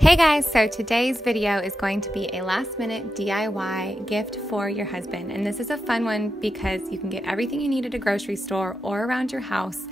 Hey guys, so today's video is going to be a last minute DIY gift for your husband. And this is a fun one because you can get everything you need at a grocery store or around your house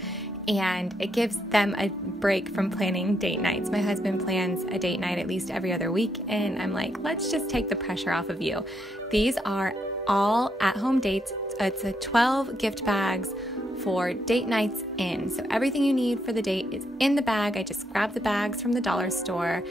and it gives them a break from planning date nights. My husband plans a date night at least every other week, and I'm like, let's just take the pressure off of you. These are all at home dates. It's a 12 gift bags for date nights in. So everything you need for the date is in the bag. I just grab the bags from the dollar store,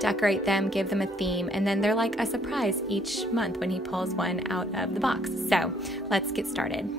decorate them, give them a theme, and then they're like a surprise each month when he pulls one out of the box. So let's get started.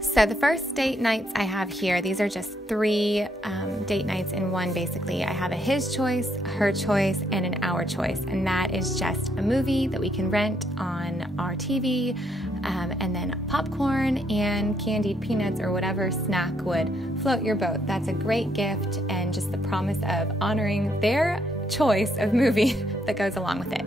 So, the first date nights I have here, these are just three um, date nights in one basically. I have a his choice, her choice, and an our choice. And that is just a movie that we can rent on our TV, um, and then popcorn and candied peanuts or whatever snack would float your boat. That's a great gift and just the promise of honoring their choice of movie that goes along with it.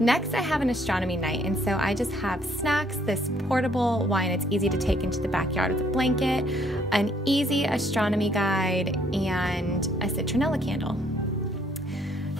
Next, I have an astronomy night, and so I just have snacks, this portable wine, it's easy to take into the backyard with a blanket, an easy astronomy guide, and a citronella candle.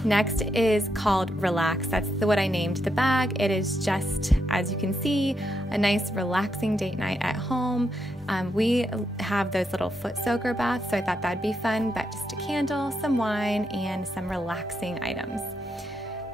Next is called Relax. That's the, what I named the bag. It is just, as you can see, a nice relaxing date night at home. Um, we have those little foot soaker baths, so I thought that'd be fun, but just a candle, some wine, and some relaxing items.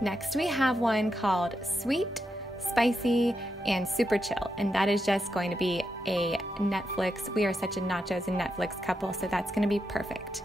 Next, we have one called Sweet, Spicy, and Super Chill, and that is just going to be a Netflix. We are such a nachos and Netflix couple, so that's going to be perfect.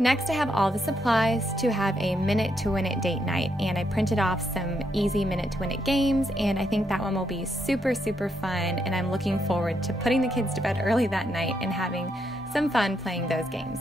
Next, I have all the supplies to have a minute to win it date night, and I printed off some easy minute to win it games, and I think that one will be super, super fun. And I'm looking forward to putting the kids to bed early that night and having some fun playing those games.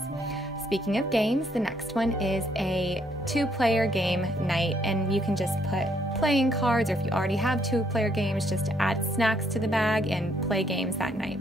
Speaking of games, the next one is a two player game night, and you can just put playing cards, or if you already have two player games, just add snacks to the bag and play games that night.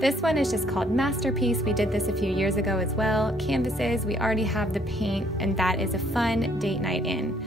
This one is just called Masterpiece. We did this a few years ago as well. Canvases, we already have the paint, and that is a fun date night in.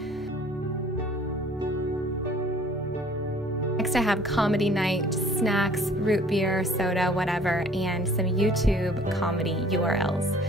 Next, I have comedy night, snacks, root beer, soda, whatever, and some YouTube comedy URLs.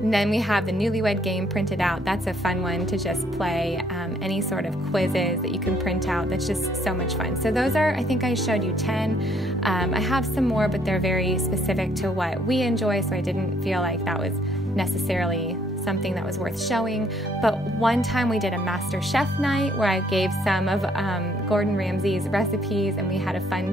And then we have the newlywed game printed out. That's a fun one to just play. Um, any sort of quizzes that you can print out. That's just so much fun. So those are, I think I showed you 10. Um, I have some more, but they're very specific to what we enjoy. So I didn't feel like that was necessarily something that was worth showing. But one time we did a Master Chef night where I gave some of um, Gordon Ramsay's recipes and we had a fun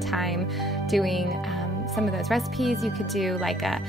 time doing um, some of those recipes. You could do like a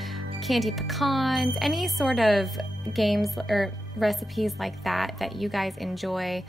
candied pecans, any sort of games or recipes like that that you guys enjoy.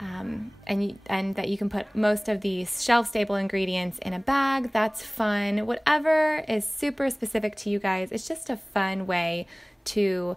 Um, and and that you can put most of these shelf stable ingredients in a bag. That's fun. Whatever is super specific to you guys. It's just a fun way to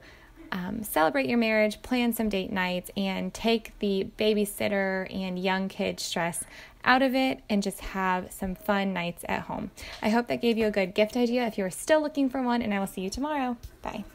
um, celebrate your marriage, plan some date nights, and take the babysitter and young kid stress out of it and just have some fun nights at home. I hope that gave you a good gift idea if you're still looking for one, and I will see you tomorrow. Bye.